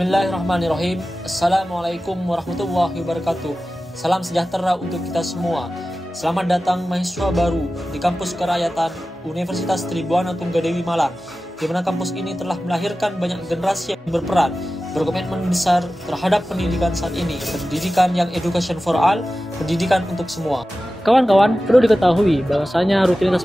Bismillahirrahmanirrahim. Assalamualaikum warahmatullahi wabarakatuh. Salam sejahtera untuk kita semua. Selamat datang mahasiswa baru di kampus kerakyatan Universitas Tribuana Tunggadewi Malang, di mana kampus ini telah melahirkan banyak generasi yang berperan, berkomitmen besar terhadap pendidikan saat ini, pendidikan yang education for all, pendidikan untuk semua. Kawan-kawan, perlu diketahui bahwasanya rutinitas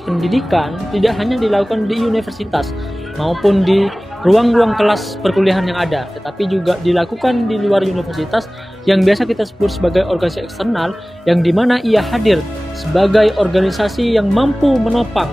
pendidikan tidak hanya dilakukan di universitas maupun di ruang-ruang kelas perkuliahan yang ada, tetapi juga dilakukan di luar universitas yang biasa kita sebut sebagai organisasi eksternal yang di mana ia hadir sebagai organisasi yang mampu menopang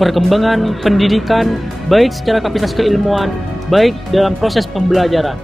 perkembangan pendidikan baik secara kapasitas keilmuan, baik dalam proses pembelajaran.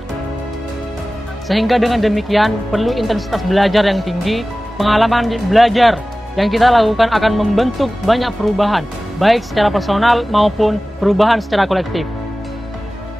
Sehingga dengan demikian perlu intensitas belajar yang tinggi, pengalaman belajar yang kita lakukan akan membentuk banyak perubahan, baik secara personal maupun perubahan secara kolektif.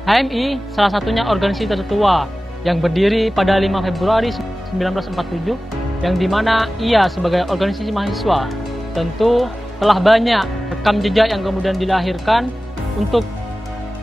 HMI salah satunya organisasi tertua yang berdiri pada 5 Februari 1947 yang di mana ia sebagai organisasi mahasiswa tentu telah banyak rekam jejak yang kemudian dilahirkan untuk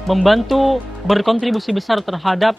membantu berkontribusi besar terhadap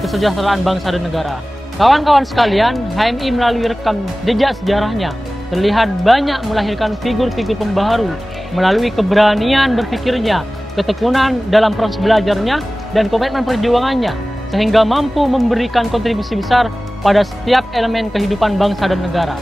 kesejahteraan bangsa dan negara. Kawan-kawan sekalian, HMI melalui rekam jejak sejarahnya terlihat banyak melahirkan figur-figur pembaharu melalui keberanian berpikirnya ketekunan dalam proses belajarnya, dan komitmen perjuangannya, sehingga mampu memberikan kontribusi besar pada setiap elemen kehidupan bangsa dan negara.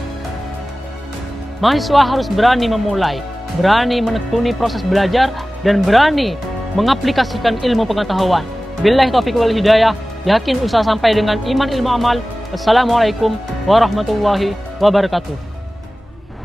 Mahasiswa harus berani memulai, berani menekuni proses belajar, dan berani mengaplikasikan ilmu pengetahuan. Billahi taufiq wal hidayah, yakin usaha sampai dengan iman ilmu amal. Assalamualaikum warahmatullahi wabarakatuh.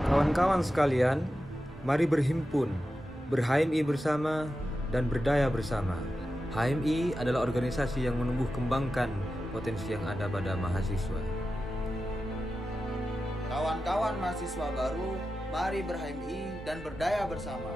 Kawan-kawan sekalian, mari berhimpun, berHMI bersama, dan berdaya bersama. HMI adalah organisasi yang menumbuh kembangkan potensi yang ada pada mahasiswa. Kawan-kawan mahasiswa baru, mari ber-HMI dan berdaya bersama.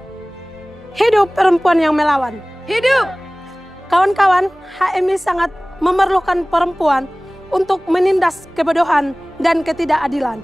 Hidup perempuan yang melawan. Hidup! Kawan-kawan, HMI sangat memerlukan perempuan untuk menindas kebodohan dan ketidakadilan.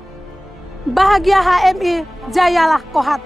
Bahagia HMI, jayalah Kohat.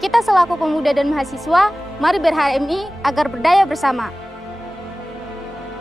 Kita selaku pemuda dan mahasiswa, mari ber-HMI agar berdaya bersama.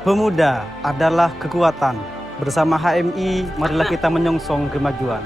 Pemuda adalah kekuatan. Bersama HMI, marilah kita menyongsong kemajuan.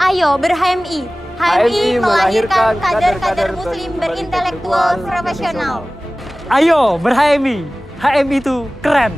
Ayo ber-HMI. HMI melahirkan kader-kader muslim berintelektual profesional. Ayo ber-HMI. HMI itu keren.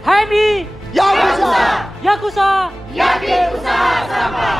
HMI Yakuza! Yakuza! Yakin usaha sama!